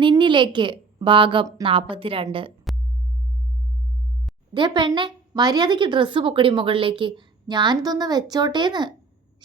നിന്നിലേക്ക് ഭാഗം നാൽപ്പത്തിരണ്ട് ദേ പെണ്ണെ മര്യാദയ്ക്ക് ഡ്രസ്സ് പൊക്കടി മുകളിലേക്ക്. ഞാനിതൊന്ന് വെച്ചോട്ടേന്ന്.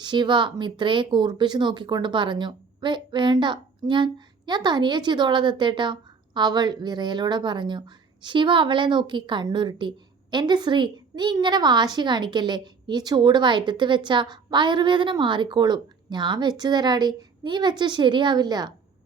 ശിവ മിത്രയെ കൂർപ്പിച്ച് നോക്കിക്കൊണ്ട് പറഞ്ഞു വേ വേണ്ട. ഞാൻ ഞാൻ തനിയെ ചെയ്തോളാം ദത്തേട്ടാ. അവൾ വിറയലോടെ പറഞ്ഞു. ശിവ അവളെ നോക്കി കണ്ണുരുട്ടി എന്റെ ശ്രീ നീ ഇങ്ങനെ വാശി കാണിക്കല്ലേ? ഈ ചൂട് വയറ്റത്ത് വെച്ചാൽ വയറുവേദന മാറിക്കോളും. ഞാൻ വെച്ചു തരാടി. നീ വെച്ച ശരിയാവില്ല.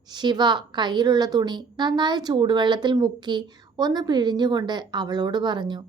ശിവ കയ്യിലുള്ള തുണി നന്നായി ചൂടുവെള്ളത്തിൽ മുക്കി ഒന്ന് പിഴിഞ്ഞുകൊണ്ട് അവളോട് പറഞ്ഞു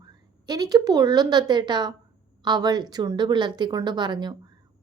എനിക്ക് പൊള്ളും തത്തേട്ടാ. അവൾ ചുണ്ടു പിളർത്തിക്കൊണ്ട് പറഞ്ഞു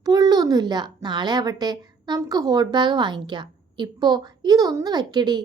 പൊള്ളൊന്നുമില്ല നാളെ ആവട്ടെ നമുക്ക് ഹോട്ട് ബാഗ് വാങ്ങിക്കാം. ഇപ്പോൾ ഇതൊന്ന് വെക്കടി.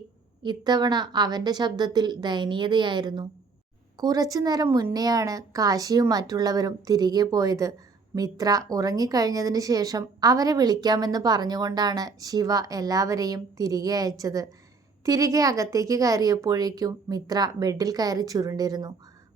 ഇത്തവണ അവന്റെ ശബ്ദത്തിൽ ദയനീയതയായിരുന്നു. കുറച്ചു നേരം മുന്നെയാണ് കാശിയും മറ്റുള്ളവരും തിരികെ പോയത്. മിത്ര ഉറങ്ങിക്കഴിഞ്ഞതിന് ശേഷം അവരെ വിളിക്കാമെന്ന് പറഞ്ഞുകൊണ്ടാണ് ശിവ എല്ലാവരെയും തിരികെ അയച്ചത്. തിരികെ അകത്തേക്ക് കയറിയപ്പോഴേക്കും മിത്ര ബെഡിൽ കയറി ചുരുണ്ടിരുന്നു.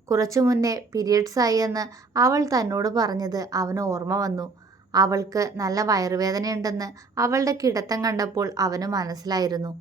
കുറച്ചു മുന്നേ പീരിയഡ്സ് ആയി എന്ന് അവൾ തന്നോട് പറഞ്ഞത് അവന് ഓർമ്മ വന്നു. അവൾക്ക് നല്ല വയറുവേദനയുണ്ടെന്ന് അവളുടെ കിടത്തം കണ്ടപ്പോൾ അവന് മനസ്സിലായിരുന്നു.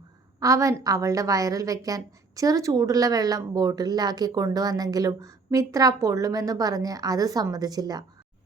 അവൻ അവളുടെ വയറിൽ വെക്കാൻ ചെറു ചൂടുള്ള വെള്ളം ബോട്ടിലാക്കി കൊണ്ടുവന്നെങ്കിലും മിത്ര പൊള്ളുമെന്ന് പറഞ്ഞ് അത് സമ്മതിച്ചില്ല.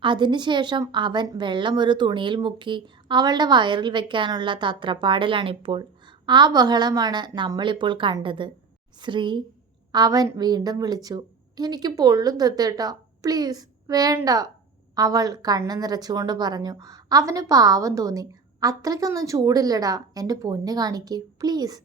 അതിനുശേഷം അവൻ വെള്ളം ഒരു തുണിയിൽ മുക്കി അവളുടെ വയറിൽ വെക്കാനുള്ള തത്രപ്പാടിലാണിപ്പോൾ. ആ ബഹളമാണ് നമ്മളിപ്പോൾ കണ്ടത്. ശ്രീ അവൻ വീണ്ടും വിളിച്ചു. എനിക്ക് പൊള്ളും തത്തേട്ടാ പ്ലീസ് വേണ്ട. അവൾ കണ്ണ് നിറച്ചുകൊണ്ട് പറഞ്ഞു. അവന് പാവം തോന്നി. അത്രയ്ക്കൊന്നും ചൂടില്ലടാ. എന്റെ പൊന്ന് കാണിക്ക്. പ്ലീസ്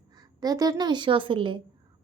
ദത്തേട്ടന് വിശ്വാസമില്ലേ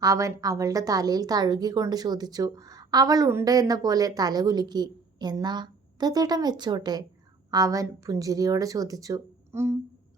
അവൻ അവളുടെ തലയിൽ തഴുകിക്കൊണ്ട് ചോദിച്ചു. അവൾ ഉണ്ട് എന്ന പോലെ തല കുലുക്കി. എന്നാ? ദത്തേട്ടൻ വെച്ചോട്ടെ? അവൻ പുഞ്ചിരിയോടെ ചോദിച്ചു.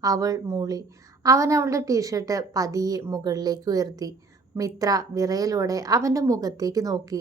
അവൾ മൂളി. അവൻ അവളുടെ ടീഷർട്ട് പതിയെ മുകളിലേക്ക് ഉയർത്തി. മിത്ര വിറയലോടെ അവന്റെ മുഖത്തേക്ക് നോക്കി.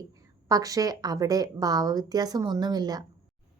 പക്ഷേ അവിടെ ഭാവവ്യത്യാസമൊന്നുമില്ല.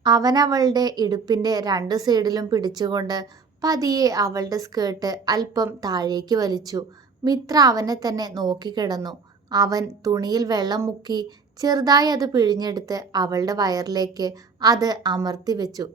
അവൻ അവളുടെ ഇടുപ്പിന്റെ രണ്ട് സൈഡിലും പിടിച്ചുകൊണ്ട് പതിയെ അവളുടെ സ്കേർട്ട് അല്പം താഴേക്ക് വലിച്ചു. മിത്ര അവനെ തന്നെ നോക്കിക്കിടന്നു. അവൻ തുണിയിൽ വെള്ളം മുക്കി ചെറുതായി അത് പിഴിഞ്ഞെടുത്ത് അവളുടെ വയറിലേക്ക് അത് അമർത്തി വെച്ചു.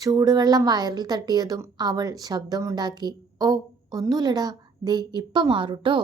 ചൂടുവെള്ളം വയറിൽ തട്ടിയതും അവൾ ശബ്ദമുണ്ടാക്കി ഓ ഒന്നുമില്ലടാ ദേ ഇപ്പം മാറുട്ടോ.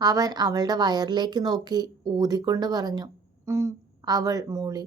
അവൻ അവളുടെ വയറിലേക്ക് നോക്കി ഊതിക്കൊണ്ട് പറഞ്ഞു അവൾ മൂളി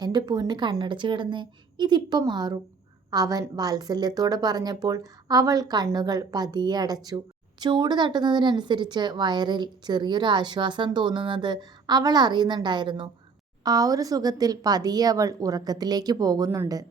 എന്റെ പൊന്ന് കണ്ണടച്ച് കിടന്ന് ഇതിപ്പം മാറും. അവൻ വാത്സല്യത്തോടെ പറഞ്ഞപ്പോൾ അവൾ കണ്ണുകൾ പതിയെ അടച്ചു. ചൂട് തട്ടുന്നതിനനുസരിച്ച് വയറിൽ ചെറിയൊരു ആശ്വാസം തോന്നുന്നത് അവൾ അറിയുന്നുണ്ടായിരുന്നു. ആ ഒരു സുഖത്തിൽ പതിയെ അവൾ ഉറക്കത്തിലേക്ക് പോകുന്നുണ്ട്.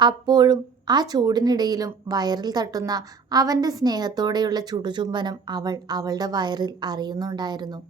അപ്പോഴും ആ ചൂടിനിടയിലും വയറിൽ തട്ടുന്ന അവന്റെ സ്നേഹത്തോടെയുള്ള ചുടുചുംബനം അവൾ അവളുടെ വയറിൽ അറിയുന്നുണ്ടായിരുന്നു.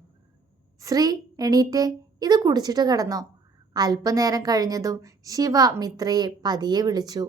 ശ്രീ എണീറ്റേ. ഇത് കുടിച്ചിട്ട് കിടന്നോ. അല്പനേരം കഴിഞ്ഞതും ശിവ മിത്രയെ പതിയെ വിളിച്ചു.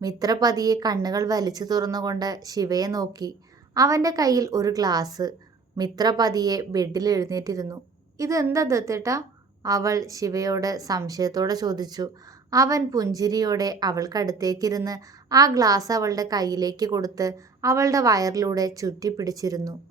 മിത്ര പതിയെ കണ്ണുകൾ വലിച്ചു തുറന്നുകൊണ്ട് ശിവയെ നോക്കി. അവന്റെ കയ്യിൽ ഒരു ഗ്ലാസ്. മിത്ര പതിയെ ബെഡിൽ എഴുന്നേറ്റിരുന്നു. ഇതെന്താ ദത്തേട്ട? അവൾ ശിവയോട് സംശയത്തോടെ ചോദിച്ചു. അവൻ പുഞ്ചിരിയോടെ അവൾക്കടുത്തേക്കിരുന്ന് ആ ഗ്ലാസ് അവളുടെ കയ്യിലേക്ക് കൊടുത്ത് അവളുടെ വയറിലൂടെ ചുറ്റിപ്പിടിച്ചിരുന്നു.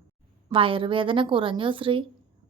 വയറുവേദന കുറഞ്ഞോ ശ്രീ?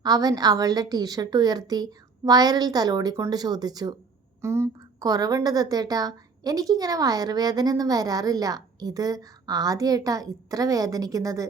അവൻ അവളുടെ ടീഷർട്ട് ഉയർത്തി വയറിൽ തലോടിക്കൊണ്ട് ചോദിച്ചു. "ഉം, കുറവുണ്ട് ദത്തേട്ടാ. എനിക്കിങ്ങനെ വയറുവേദനയൊന്നും വരാറില്ല. ഇത് ആദ്യമായിട്ടാ ഇത്ര വേദനിക്കുന്നത്.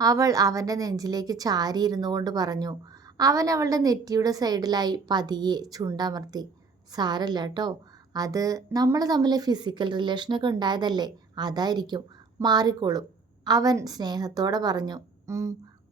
അവൾ അവന്റെ നെഞ്ചിലേക്ക് ചാരിയിരുന്നു കൊണ്ട് പറഞ്ഞു. അവൻ അവളുടെ നെറ്റിയുടെ സൈഡിലായി പതിയെ ചുണ്ടമർത്തി. സാരല്ല കേട്ടോ അത് നമ്മൾ തമ്മിൽ ഫിസിക്കൽ റിലേഷനൊക്കെ ഉണ്ടായതല്ലേ? അതായിരിക്കും. മാറിക്കോളും. അവൻ സ്നേഹത്തോടെ പറഞ്ഞു.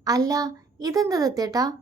അല്ല ഇതെന്താ ദത്തേട്ടാ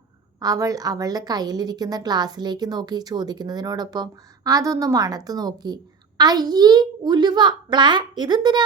അവൾ അവളുടെ കയ്യിലിരിക്കുന്ന ഗ്ലാസ്സിലേക്ക് നോക്കി ചോദിക്കുന്നതിനോടൊപ്പം അതൊന്ന് മണത്ത് നോക്കി. അയ്യേ ഉലുവ ബ്ലാ ഇതെന്തിനാ?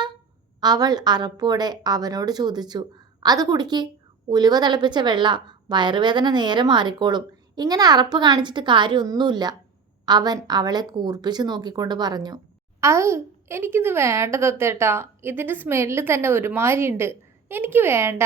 അവൾ അറപ്പോടെ അവനോട് ചോദിച്ചു. അത് കുടിക്ക്. ഉലുവ തിളപ്പിച്ച വെള്ള വയറുവേദന നേരെ മാറിക്കോളും. ഇങ്ങനെ അറപ്പ് കാണിച്ചിട്ട് കാര്യമൊന്നുമില്ല. അവൻ അവളെ കൂർപ്പിച്ച് നോക്കിക്കൊണ്ട് പറഞ്ഞു. അത് എനിക്കിത് വേണ്ട തത്തേട്ടാ ഇതിന്റെ സ്മെല്ല് തന്നെ ഒരുമാതിരി ഉണ്ട് എനിക്ക് വേണ്ട.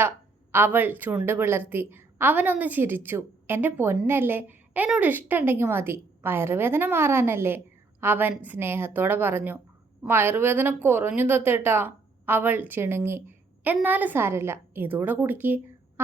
അവൾ ചുണ്ട് പിളർത്തി. അവനൊന്ന് ചിരിച്ചു. എന്റെ പൊന്നല്ലേ. എന്നോട് ഇഷ്ടമുണ്ടെങ്കിൽ മതി. വയറുവേദന മാറാനല്ലേ. അവൻ സ്നേഹത്തോടെ പറഞ്ഞു വയറുവേദന കുറഞ്ഞു തത്തേട്ടാ അവൾ ചിണുങ്ങി. എന്നാലും സാരല്ല ഇതോടെ കുടിക്ക്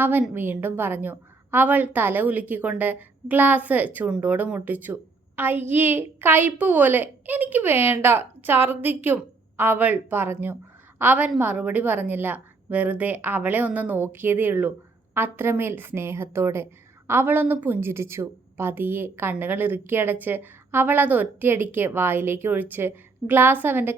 അവൻ വീണ്ടും പറഞ്ഞു. അവൾ തല ഉലുക്കിക്കൊണ്ട് ഗ്ലാസ് ചുണ്ടോട് മുട്ടിച്ചു. അയ്യേ കയ്പ് പോലെ എനിക്ക് വേണ്ട ഛർദിക്കും അവൾ പറഞ്ഞു. അവൻ മറുപടി പറഞ്ഞില്ല വെറുതെ അവളെ ഒന്ന് നോക്കിയതേയുള്ളൂ അത്രമേൽ സ്നേഹത്തോടെ. അവളൊന്ന് പുഞ്ചിരിച്ചു പതിയെ കണ്ണുകൾ ഇറുക്കിയടച്ച് അവൾ അത് ഒറ്റയടിക്ക് വായിലേക്ക് ഒഴിച്ച് ഗ്ലാസ് അവന്റെ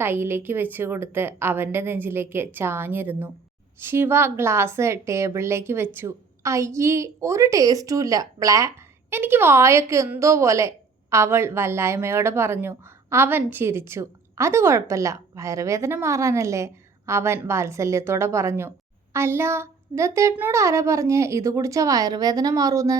കയ്യിലേക്ക് വെച്ച് കൊടുത്ത് അവന്റെ നെഞ്ചിലേക്ക് ചാഞ്ഞിരുന്നു. ശിവ ഗ്ലാസ് ടേബിളിലേക്ക് വെച്ചു. അയ്യേ ഒരു ടേസ്റ്റും ഇല്ല. ബ്ലാ എനിക്ക് വായൊക്കെ എന്തോ പോലെ. അവൾ വല്ലായ്മയോടെ പറഞ്ഞു. അവൻ ചിരിച്ചു. അത് കുഴപ്പമില്ല. വയറുവേദന മാറാനല്ലേ? അവൻ വാത്സല്യത്തോടെ പറഞ്ഞു. അല്ല ദത്തേട്ടനോട് ആരാ പറഞ്ഞ് ഇത് കുടിച്ച വയറുവേദന മാറൂന്ന്?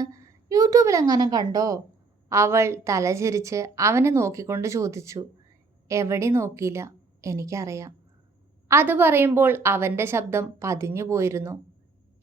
യൂട്യൂബിലെങ്ങാനും കണ്ടോ? അവൾ തലചരിച്ച് അവനെ നോക്കിക്കൊണ്ട് ചോദിച്ചു എവിടെ നോക്കിയില്ല? എനിക്കറിയാം. അത് പറയുമ്പോൾ അവന്റെ ശബ്ദം പതിഞ്ഞു പോയിരുന്നു.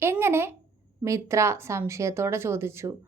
എങ്ങനെ? മിത്ര സംശയത്തോടെ ചോദിച്ചു.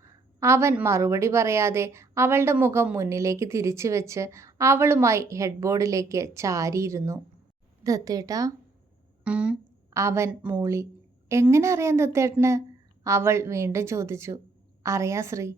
അവൻ മറുപടി പറയാതെ അവളുടെ മുഖം മുന്നിലേക്ക് തിരിച്ചു വെച്ച് അവളുമായി ഹെഡ്ബോർഡിലേക്ക് ചാരിയിരുന്നു. ദത്തേട്ടാ? അവൻ മൂളി. എങ്ങനെ അറിയാൻ ദത്തേട്ടന്? അവൾ വീണ്ടും ചോദിച്ചു. അറിയാം ശ്രീ.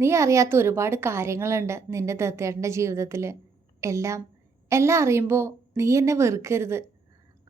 നീ അറിയാത്ത ഒരുപാട് കാര്യങ്ങളുണ്ട് നിന്റെ ദത്തേട്ടന്റെ ജീവിതത്തിൽ എല്ലാം എല്ലാം അറിയുമ്പോൾ നീ എന്നെ വെറുക്കരുത്.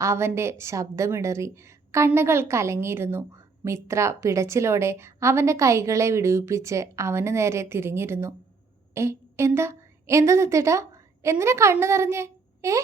അവന്റെ ശബ്ദമിടറി കണ്ണുകൾ കലങ്ങിയിരുന്നു. മിത്ര പിടച്ചിലോടെ അവന്റെ കൈകളെ വിടുവിപ്പിച്ച് അവന് നേരെ തിരിഞ്ഞിരുന്നു. ഏ എന്താ? എന്താ ദത്തേട്ടാ? എന്തിനാ കണ്ണു നിറഞ്ഞേ? ഏ?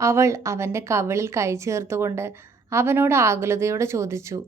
അവൾ അവന്റെ കവിളിൽ കൈ ചേർത്തുകൊണ്ട് അവനോട് ആകുലതയോടെ ചോദിച്ചു.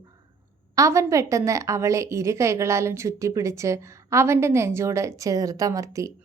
അവൻ പെട്ടെന്ന് അവളെ ഇരു കൈകളാലും ചുറ്റിപ്പിടിച്ച് അവന്റെ നെഞ്ചോട് ചേർത്തമർത്തി.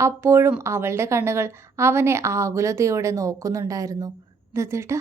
അപ്പോഴും അവളുടെ കണ്ണുകൾ അവനെ ആകുലതയോടെ നോക്കുന്നുണ്ടായിരുന്നു. ദത്തേട്ടാ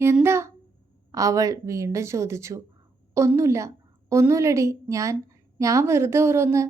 എന്താ? അവൾ വീണ്ടും ചോദിച്ചു. ഒന്നുമില്ല ഒന്നുമില്ലടി ഞാൻ ഞാൻ വെറുതെ ഓരോന്ന്.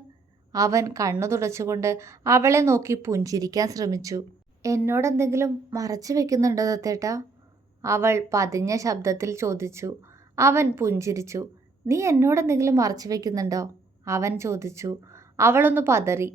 അവൻ കണ്ണു തുടച്ചുകൊണ്ട് അവളെ നോക്കി പുഞ്ചിരിക്കാൻ ശ്രമിച്ചു. എന്നോടെന്തെങ്കിലും മറച്ചു വെക്കുന്നുണ്ടോ ദത്തേട്ടാ? അവൾ പതിഞ്ഞ ശബ്ദത്തിൽ ചോദിച്ചു. അവൻ പുഞ്ചിരിച്ചു. നീ എന്നോടെന്തെങ്കിലും മറച്ചു വയ്ക്കുന്നുണ്ടോ അവൻ ചോദിച്ചു. അവളൊന്ന് പതറി.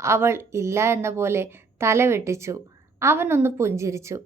അവൾ ഇല്ല എന്ന പോലെ തല വെട്ടിച്ചു. അവനൊന്ന് പുഞ്ചിരിച്ചു.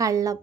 കള്ളം.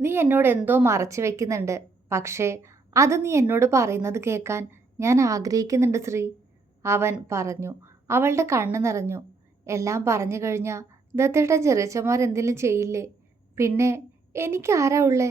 നീ എന്നോട് എന്തോ മറച്ചു വെക്കുന്നുണ്ട്. പക്ഷേ അത് നീ എന്നോട് പറയുന്നത് കേൾക്കാൻ ഞാൻ ആഗ്രഹിക്കുന്നുണ്ട് ശ്രീ. അവൻ പറഞ്ഞു. അവളുടെ കണ്ണ് നിറഞ്ഞു. എല്ലാം പറഞ്ഞു കഴിഞ്ഞാൽ ദത്തയുടെ ചെറിയച്ചന്മാരെന്തെങ്കിലും ചെയ്യില്ലേ? പിന്നെ എനിക്ക് ആരാ ഉള്ളേ?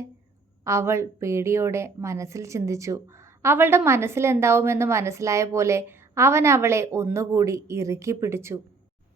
അവൾ പേടിയോടെ മനസ്സിൽ ചിന്തിച്ചു. അവളുടെ മനസ്സിലെന്താവുമെന്ന് മനസ്സിലായ പോലെ അവൻ അവളെ ഒന്നുകൂടി ഇറുക്കി പിടിച്ചു.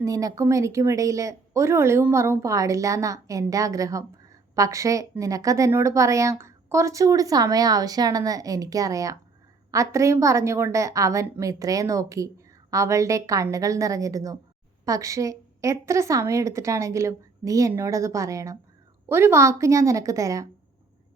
നിനക്കും എനിക്കുമിടയിൽ ഒരു ഒളിവും മറവും പാടില്ല എന്നാ എന്റെ ആഗ്രഹം. പക്ഷേ നിനക്കതെന്നോട് പറയാൻ കുറച്ചുകൂടി സമയം ആവശ്യമാണെന്ന് എനിക്കറിയാം. അത്രയും പറഞ്ഞുകൊണ്ട് അവൻ മിത്രയെ നോക്കി. അവളുടെ കണ്ണുകൾ നിറഞ്ഞിരുന്നു. പക്ഷേ എത്ര സമയമെടുത്തിട്ടാണെങ്കിലും നീ എന്നോടത് പറയണം. ഒരു വാക്ക് ഞാൻ നിനക്ക് തരാം.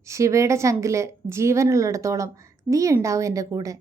ശിവയുടെ ചങ്കിൽ ജീവനുള്ളിടത്തോളം നീ ഉണ്ടാവും എന്റെ കൂടെ.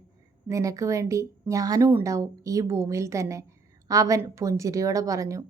നിനക്ക് വേണ്ടി ഞാനും ഉണ്ടാവും ഈ ഭൂമിയിൽ തന്നെ. അവൻ പുഞ്ചിരിയോടെ പറഞ്ഞു.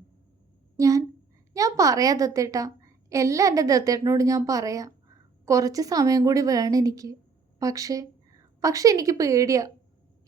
ഞാൻ ഞാൻ പറയാം ദത്തേട്ടാ. എല്ലാം എന്റെ ദത്തേട്ടനോട് ഞാൻ പറയാം. കുറച്ച് സമയം കൂടി വേണം എനിക്ക്. പക്ഷേ പക്ഷേ എനിക്ക് പേടിയാ.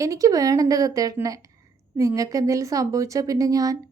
എനിക്ക് വേണം എന്റെ ദത്തേട്ടനെ. നിങ്ങൾക്ക് എന്തെങ്കിലും സംഭവിച്ചാൽ പിന്നെ ഞാൻ?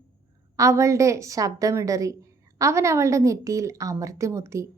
അവളുടെ ശബ്ദമിടറി. അവൻ അവളുടെ നെറ്റിയിൽ അമർത്തിമുത്തി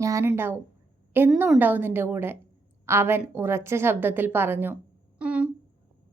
ഞാനുണ്ടാവും. എന്നും ഉണ്ടാവും നിന്റെ കൂടെ. അവൻ ഉറച്ച ശബ്ദത്തിൽ പറഞ്ഞു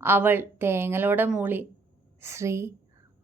അവൾ തേങ്ങലോടെ മൂളി ശ്രീ.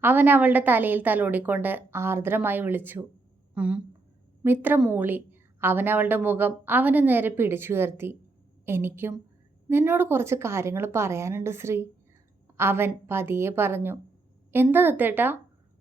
അവൻ അവളുടെ തലയിൽ തലോടിക്കൊണ്ട് ആർദ്രമായി വിളിച്ചു. മിത്ര മൂളി അവൻ അവളുടെ മുഖം അവന് നേരെ പിടിച്ചുയർത്തി എനിക്കും നിന്നോട് കുറച്ച് കാര്യങ്ങൾ പറയാനുണ്ട് ശ്രീ. അവൻ പതിയെ പറഞ്ഞു എന്താ തത്തേട്ടാ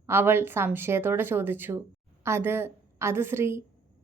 അവൾ സംശയത്തോടെ ചോദിച്ചു അത് അത് ശ്രീ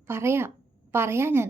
പറയാ പറയാ ഞാൻ.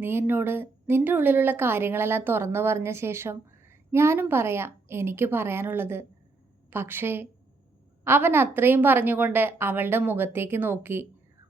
നീ എന്നോട് നിന്റെ ഉള്ളിലുള്ള കാര്യങ്ങളെല്ലാം തുറന്നു പറഞ്ഞ ശേഷം ഞാനും പറയാം എനിക്ക് പറയാനുള്ളത്. പക്ഷേ അവൻ അത്രയും പറഞ്ഞുകൊണ്ട് അവളുടെ മുഖത്തേക്ക് നോക്കി.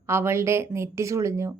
അവളുടെ നെറ്റി ചുളിഞ്ഞു.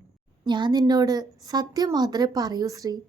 ഞാൻ നിന്നോട് സത്യം മാത്രമേ പറയൂ ശ്രീ.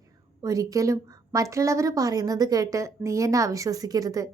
ഒരിക്കലും മറ്റുള്ളവർ പറയുന്നത് കേട്ട് നീ എന്നെ അവിശ്വസിക്കരുത്.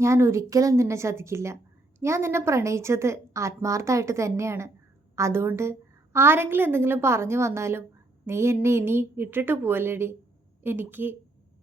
ഞാൻ ഒരിക്കലും നിന്നെ ചതിക്കില്ല. ഞാൻ നിന്നെ പ്രണയിച്ചത് ആത്മാർത്ഥമായിട്ട് തന്നെയാണ്. അതുകൊണ്ട് ആരെങ്കിലും എന്തെങ്കിലും പറഞ്ഞു വന്നാലും നീ എന്നെ ഇനി ഇട്ടിട്ട് പോവല്ലേടി. എനിക്ക്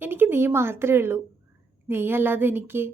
എനിക്ക് നീ മാത്രമേ ഉള്ളൂ. നീയല്ലാതെ എനിക്ക്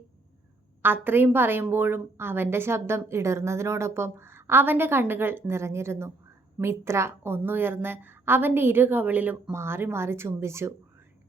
അത്രയും പറയുമ്പോഴും അവന്റെ ശബ്ദം ഇടർന്നതിനോടൊപ്പം അവന്റെ കണ്ണുകൾ നിറഞ്ഞിരുന്നു. മിത്ര ഒന്നുയർന്ന് അവന്റെ ഇരു കവളിലും മാറി മാറി ചുംബിച്ചു.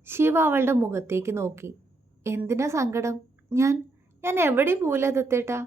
ശിവ അവളുടെ മുഖത്തേക്ക് നോക്കി. എന്തിനാ സങ്കടം? ഞാൻ ഞാൻ എവിടെ പോലെത്തേട്ടാ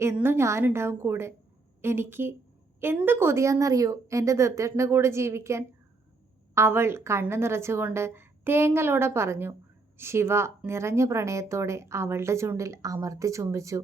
എന്നും ഞാനുണ്ടാവും കൂടെ. എനിക്ക് എന്ത് കൊതിയാന്നറിയോ എന്റെ ദത്തേട്ടന്റെ കൂടെ ജീവിക്കാൻ? അവൾ കണ്ണു നിറച്ചുകൊണ്ട് തേങ്ങലോടെ പറഞ്ഞു ശിവ നിറഞ്ഞ പ്രണയത്തോടെ അവളുടെ ചുണ്ടിൽ അമർത്തി ചുംബിച്ചു.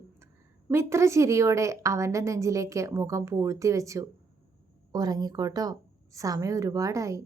മിത്ര ചിരിയോടെ അവന്റെ നെഞ്ചിലേക്ക് മുഖം പൂഴ്ത്തി വെച്ചു. ഉറങ്ങിക്കോട്ടോ സമയം ഒരുപാടായി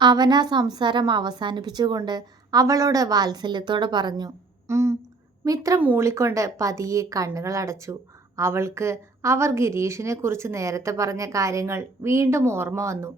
അവനാ സംസാരം അവസാനിപ്പിച്ചുകൊണ്ട് അവളോട് വാത്സല്യത്തോടെ പറഞ്ഞു. മിത്ര മൂളിക്കൊണ്ട് പതിയെ കണ്ണുകൾ അടച്ചു. അവൾക്ക് അവർ ഗിരീഷിനെക്കുറിച്ച് നേരത്തെ പറഞ്ഞ കാര്യങ്ങൾ വീണ്ടും ഓർമ്മ വന്നു.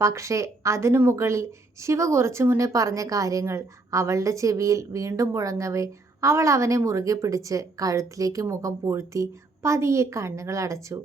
പക്ഷേ അതിനു മുകളിൽ ശിവ കുറച്ചു മുന്നേ പറഞ്ഞ കാര്യങ്ങൾ അവളുടെ ചെവിയിൽ വീണ്ടും മുഴങ്ങവേ. അവൾ അവനെ മുറുകെ പിടിച്ച് കഴുത്തിലേക്ക് മുഖം പൂഴ്ത്തി പതിയെ കണ്ണുകൾ അടച്ചു.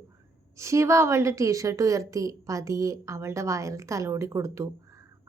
ശിവ അവളുടെ ടീഷർട്ട് ഉയർത്തി പതിയെ അവളുടെ വയറിൽ തലോടി കൊടുത്തു.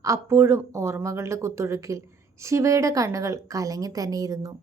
അപ്പോഴും ഓർമ്മകളുടെ കുത്തൊഴുക്കിൽ ശിവയുടെ കണ്ണുകൾ കലങ്ങി തന്നെയിരുന്നു.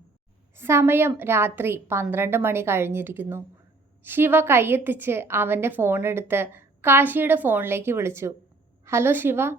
സമയം രാത്രി പന്ത്രണ്ട് മണി കഴിഞ്ഞിരിക്കുന്നു. ശിവ കൈയെത്തിച്ച് അവന്റെ ഫോണെടുത്ത് കാശിയുടെ ഫോണിലേക്ക് വിളിച്ചു. ഹലോ ശിവ.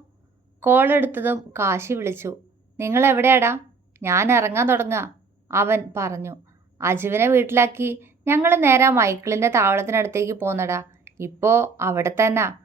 കോൾ എടുത്തതും കാശി വിളിച്ചു. നിങ്ങൾ എവിടെയാടാ ഞാൻ ഇറങ്ങാൻ തുടങ്ങുക. അവൻ പറഞ്ഞു. അജുവിനെ വീട്ടിലാക്കി. ഞങ്ങൾ നേരെ മൈക്കിളിന്റെ താവളത്തിനടുത്തേക്ക് പോന്നടാ. ഇപ്പോൾ അവിടെ തന്നെ.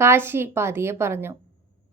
കാശി പതിയെ പറഞ്ഞു.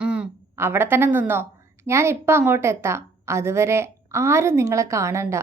"ഉം, അവിടെ തന്നെ നിന്നോ. ഞാൻ ഇപ്പം അങ്ങോട്ട് എത്താം. അതുവരെ ആരും നിങ്ങളെ കാണണ്ട.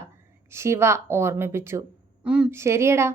ശിവ ഓർമ്മിപ്പിച്ചു. "ഉം, ശരിയടാ.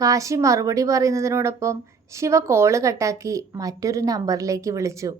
കാശി മറുപടി പറയുന്നതിനോടൊപ്പം ശിവ കോൾ കട്ടാക്കി മറ്റൊരു നമ്പറിലേക്ക് വിളിച്ചു.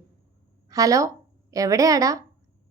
ഹലോ എവിടെയാടാ?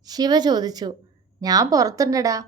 ശിവ ചോദിച്ചു. ഞാൻ പുറത്തുണ്ടടാ.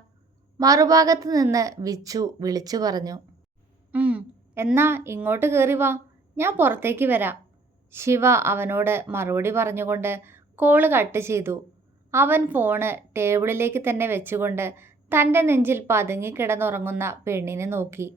മറുഭാഗത്ത് നിന്ന് വിച്ചു വിളിച്ചു പറഞ്ഞു. "ഉം, എന്നാ ഇങ്ങോട്ട് കയറി വാ. ഞാൻ പുറത്തേക്ക് വരാം. ശിവ അവനോട് മറുപടി പറഞ്ഞുകൊണ്ട് കോൾ കട്ട് ചെയ്തു. അവൻ ഫോണ് ടേബിളിലേക്ക് തന്നെ വെച്ചുകൊണ്ട് തന്റെ നെഞ്ചിൽ പതുങ്ങിക്കിടന്നുറങ്ങുന്ന പെണ്ണിനെ നോക്കി.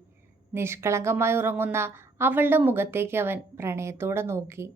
നിഷ്കളങ്കമായി ഉറങ്ങുന്ന അവളുടെ മുഖത്തേക്ക് അവൻ പ്രണയത്തോടെ നോക്കി.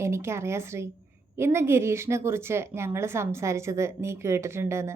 എനിക്കറിയാം ശ്രീ. ഇന്ന് ഗിരീഷിനെ കുറിച്ച് ഞങ്ങൾ സംസാരിച്ചത് നീ കേട്ടിട്ടുണ്ടെന്ന്.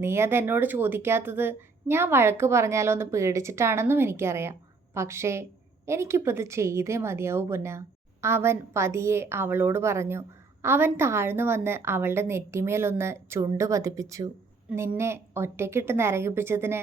നീ അതെന്നോട് ചോദിക്കാത്തത് ഞാൻ വഴക്ക് പറഞ്ഞാലോ എന്ന് പേടിച്ചിട്ടാണെന്നും എനിക്കറിയാം. പക്ഷേ എനിക്കിപ്പോൾ ഇത് ചെയ്തേ മതിയാവൂ പൊന്ന. അവൻ പതിയെ അവളോട് പറഞ്ഞു. അവൻ താഴ്ന്നു വന്ന് അവളുടെ നെറ്റിമേലൊന്ന് ചുണ്ട് പതിപ്പിച്ചു. നിന്നെ ഒറ്റയ്ക്കിട്ട് നരകിപ്പിച്ചതിന്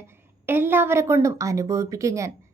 എല്ലാവരെ കൊണ്ടും അനുഭവിപ്പിക്കും ഞാൻ.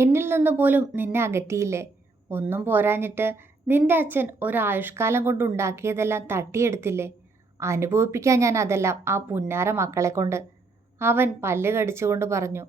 എന്നിൽ നിന്ന് പോലും നിന്നെ അകറ്റിയില്ലേ? ഒന്നും പോരാഞ്ഞിട്ട് നിന്റെ അച്ഛൻ ഒരു ആയുഷ്കാലം കൊണ്ട് ഉണ്ടാക്കിയതെല്ലാം തട്ടിയെടുത്തില്ലേ? അനുഭവിപ്പിക്കാൻ ഞാൻ അതെല്ലാം ആ പുന്നാര മക്കളെ കൊണ്ട്. അവൻ പല്ല് കടിച്ചുകൊണ്ട് പറഞ്ഞു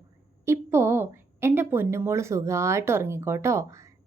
ഇപ്പോ എന്റെ പൊന്നുമോൾ സുഖമായിട്ട് ഉറങ്ങിക്കോട്ടോ.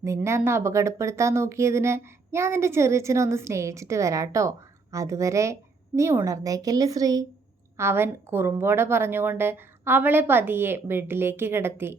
നിന്നെ അന്ന് അപകടപ്പെടുത്താൻ നോക്കിയതിന് ഞാൻ നിന്റെ ചെറിയച്ഛനെ ഒന്ന് സ്നേഹിച്ചിട്ട് വരാട്ടോ. അതുവരെ നീ ഉണർന്നേക്കല്ലേ ശ്രീ? അവൻ കുറുമ്പോടെ പറഞ്ഞുകൊണ്ട് അവളെ പതിയെ ബെഡിലേക്ക് കിടത്തി.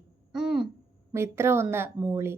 മിത്ര ഒന്ന് മൂളി.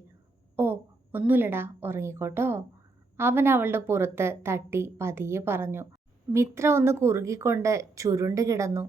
ഓ ഒന്നുമില്ലടാ ഉറങ്ങിക്കോട്ടോ. അവൻ അവളുടെ പുറത്ത് തട്ടി പതിയെ പറഞ്ഞു. മിത്ര ഒന്ന് കുറുകിക്കൊണ്ട് ചുരുണ്ട് കിടന്നു.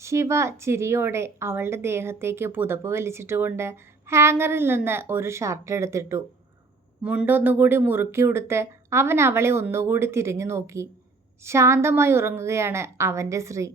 ശിവ ചിരിയോടെ അവളുടെ ദേഹത്തേക്ക് പുതപ്പ് വലിച്ചിട്ടുകൊണ്ട് ഹാങ്ങറിൽ നിന്ന് ഒരു ഷർട്ട് എടുത്തിട്ടു. മുണ്ടൊന്നുകൂടി മുറുക്കി ഉടുത്ത് അവൻ അവളെ ഒന്നുകൂടി തിരിഞ്ഞു നോക്കി. ശാന്തമായി ഉറങ്ങുകയാണ് അവന്റെ ശ്രീ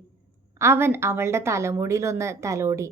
അവൻ അവളുടെ തലമുടിയിലൊന്ന് തലോടി.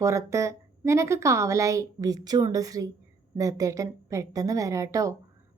പുറത്ത് നിനക്ക് കാവലായി. വിച്ചുണ്ട് ശ്രീ ദത്തേട്ടൻ പെട്ടെന്ന് വരാട്ടോ.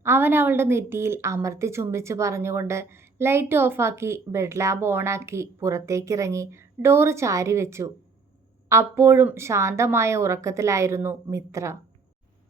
അവൻ അവളുടെ നെറ്റിയിൽ അമർത്തി ചുംബിച്ച് പറഞ്ഞുകൊണ്ട് ലൈറ്റ് ഓഫാക്കി ബെഡ് ലാബ് ഓണാക്കി പുറത്തേക്കിറങ്ങി ഡോറ് ചാരി വെച്ചു. അപ്പോഴും ശാന്തമായ ഉറക്കത്തിലായിരുന്നു മിത്ര.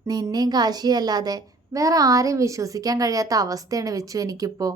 നിന്നെയും കാശിയല്ലാതെ വേറെ ആരെയും വിശ്വസിക്കാൻ കഴിയാത്ത അവസ്ഥയാണ് വെച്ചു എനിക്കിപ്പോൾ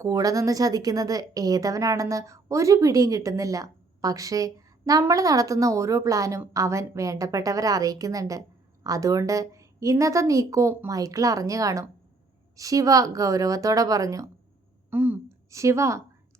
കൂടെ നിന്ന് ചതിക്കുന്നത് ഏതവനാണെന്ന് ഒരു പിടിയും കിട്ടുന്നില്ല. പക്ഷേ നമ്മൾ നടത്തുന്ന ഓരോ പ്ലാനും അവൻ വേണ്ടപ്പെട്ടവരെ അറിയിക്കുന്നുണ്ട്. അതുകൊണ്ട് ഇന്നത്തെ നീക്കവും മൈക്കിൾ അറിഞ്ഞു കാണും. ശിവ ഗൗരവത്തോടെ പറഞ്ഞു "ഉം, ശിവ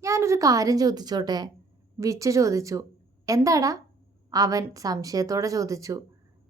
ഞാനൊരു കാര്യം ചോദിച്ചോട്ടെ? വിച്ചു ചോദിച്ചു എന്താടാ? അവൻ സംശയത്തോടെ ചോദിച്ചു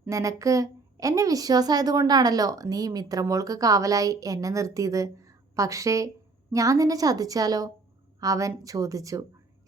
നിനക്ക് എന്നെ വിശ്വാസമായതുകൊണ്ടാണല്ലോ നീ മിത്രമോൾക്ക് കാവലായി എന്നെ നിർത്തിയത്. പക്ഷേ ഞാൻ നിന്നെ ചതിച്ചാലോ? അവൻ ചോദിച്ചു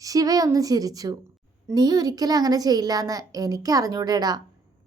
ശിവയൊന്ന് ചിരിച്ചു. നീ ഒരിക്കലും അങ്ങനെ ചെയ്യില്ലാന്ന് എനിക്ക് അറിഞ്ഞൂടേടാ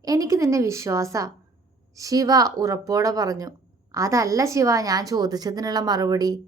എനിക്ക് നിന്നെ വിശ്വാസ. ശിവ ഉറപ്പോടെ പറഞ്ഞു. അതല്ല ശിവ ഞാൻ ചോദിച്ചതിനുള്ള മറുപടി.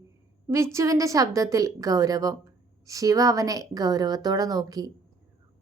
വിച്ചുവിന്റെ ശബ്ദത്തിൽ ഗൗരവം. ശിവ അവനെ ഗൗരവത്തോടെ നോക്കി.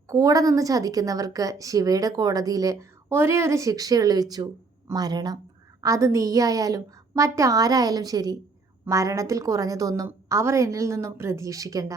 കൂടെ നിന്ന് ചതിക്കുന്നവർക്ക് ശിവയുടെ കോടതിയിൽ ഒരേ ഒരു ശിക്ഷയുള്ളൂ മരണം. അത് നീയായാലും മറ്റാരായാലും ശരി. മരണത്തിൽ കുറഞ്ഞതൊന്നും അവർ എന്നിൽ നിന്നും പ്രതീക്ഷിക്കണ്ട.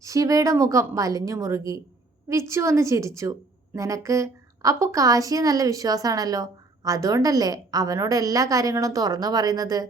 ശിവയുടെ മുഖം വലിഞ്ഞു മുറുകി വിച്ചു ഒന്ന് ചിരിച്ചു. നിനക്ക് അപ്പോൾ കാശിയെ നല്ല വിശ്വാസമാണല്ലോ അതുകൊണ്ടല്ലേ അവനോട് എല്ലാ കാര്യങ്ങളും തുറന്നു പറയുന്നത്?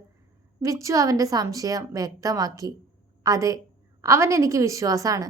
വിച്ചു അവന്റെ സംശയം വ്യക്തമാക്കി. അതെ അവൻ എനിക്ക് വിശ്വാസമാണ്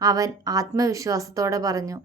അവൻ ആത്മവിശ്വാസത്തോടെ പറഞ്ഞു.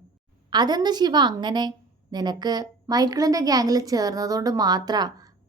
അതെന്ത് ശിവ അങ്ങനെ? നിനക്ക് മൈക്കിളിന്റെ ഗ്യാങ്ങിൽ ചേർന്നതുകൊണ്ട് മാത്ര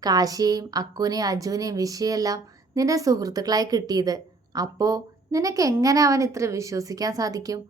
കാശിയെയും അക്കുനെയും അജുവിനെയും വിഷയെല്ലാം നിന്റെ സുഹൃത്തുക്കളായി കിട്ടിയത്. അപ്പോൾ നിനക്ക് എങ്ങനെ അവൻ ഇത്ര വിശ്വസിക്കാൻ സാധിക്കും?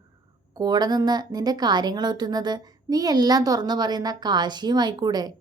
കൂടെ നിന്ന് നിന്റെ കാര്യങ്ങൾ ഒറ്റുന്നത് നീ എല്ലാം തുറന്നു പറയുന്ന കാശിയുമായിക്കൂടെ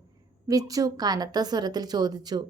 വിച്ചു കനത്ത സ്വരത്തിൽ ചോദിച്ചു.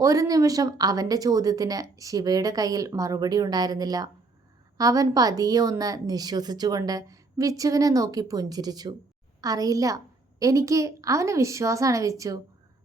ഒരു നിമിഷം അവന്റെ ചോദ്യത്തിന് ശിവയുടെ കയ്യിൽ മറുപടി ഉണ്ടായിരുന്നില്ല. അവൻ പതിയെ ഒന്ന് നിശ്വസിച്ചുകൊണ്ട് വിച്ചുവിനെ നോക്കി പുഞ്ചിരിച്ചു. അറിയില്ല എനിക്ക് അവന് വിശ്വാസമാണ് വിച്ചു.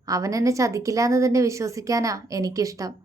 അവൻ എന്നെ ചതിക്കില്ല എന്ന് തന്നെ വിശ്വസിക്കാനാ എനിക്കിഷ്ടം.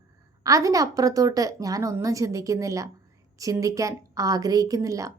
അതിനപ്പുറത്തോട്ട് ഞാൻ ഒന്നും ചിന്തിക്കുന്നില്ല. ചിന്തിക്കാൻ ആഗ്രഹിക്കുന്നില്ല.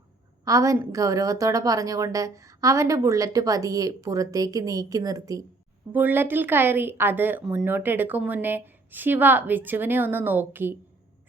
അവൻ ഗൗരവത്തോടെ പറഞ്ഞുകൊണ്ട് അവന്റെ ബുള്ളറ്റ് പതിയെ പുറത്തേക്ക് നീക്കി നിർത്തി. ബുള്ളറ്റിൽ കയറി അത് മുന്നോട്ടെടുക്കും മുന്നേ ശിവ വിച്ചുവിനെ ഒന്ന് നോക്കി.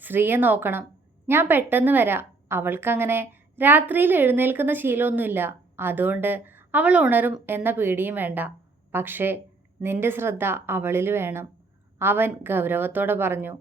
ശ്രീയെ നോക്കണം. ഞാൻ പെട്ടെന്ന് വരാം. അവൾക്കങ്ങനെ രാത്രിയിൽ എഴുന്നേൽക്കുന്ന ശീലമൊന്നുമില്ല. അതുകൊണ്ട് അവൾ ഉണരും എന്ന പേടിയും വേണ്ട. പക്ഷേ നിന്റെ ശ്രദ്ധ അവളിൽ വേണം. അവൻ ഗൗരവത്തോടെ പറഞ്ഞു.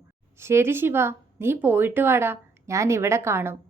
ശരി ശിവ നീ പോയിട്ട് വാടാ. ഞാൻ ഇവിടെ കാണും.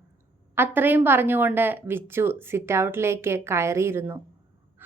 അത്രയും പറഞ്ഞുകൊണ്ട് വിച്ചു സിറ്റൗട്ടിലേക്ക് കയറിയിരുന്നു.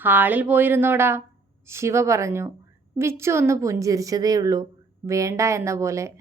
ഹാളിൽ പോയിരുന്നോടാ? ശിവ പറഞ്ഞു. വിച്ചു ഒന്ന് പുഞ്ചിരിച്ചതേയുള്ളൂ. വേണ്ട എന്ന പോലെ.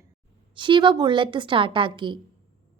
ശിവ ബുള്ളറ്റ് സ്റ്റാർട്ടാക്കി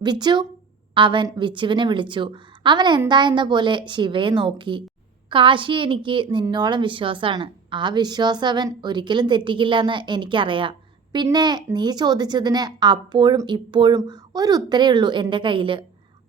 വിച്ചു? അവൻ വിച്ചുവിനെ വിളിച്ചു. അവൻ എന്താ എന്ന പോലെ ശിവയെ നോക്കി. കാശി എനിക്ക് നിന്നോളം വിശ്വാസമാണ് ആ വിശ്വാസം അവൻ ഒരിക്കലും തെറ്റിക്കില്ല എന്ന് എനിക്കറിയാം. പിന്നെ നീ ചോദിച്ചതിന് അപ്പോഴും ഇപ്പോഴും ഒരു ഉത്തരേ ഉള്ളൂ എന്റെ കയ്യിൽ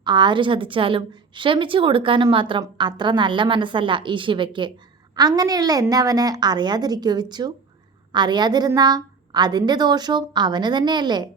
ആര് ചതിച്ചാലും ക്ഷമിച്ചു കൊടുക്കാനും മാത്രം അത്ര നല്ല മനസ്സല്ല ഈ ശിവയ്ക്ക്. അങ്ങനെയുള്ള എന്നെ അവന് അറിയാതിരിക്കോ വെച്ചു? അറിയാതിരുന്നാ അതിന്റെ ദോഷവും അവന് തന്നെയല്ലേ?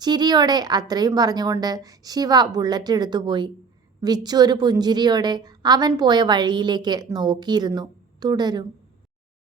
ചിരിയോടെ അത്രയും പറഞ്ഞുകൊണ്ട് ശിവ ബുള്ളറ്റ് എടുത്തുപോയി വിച്ചു ഒരു പുഞ്ചിരിയോടെ അവൻ പോയ വഴിയിലേക്ക് നോക്കിയിരുന്നു. തുടരും.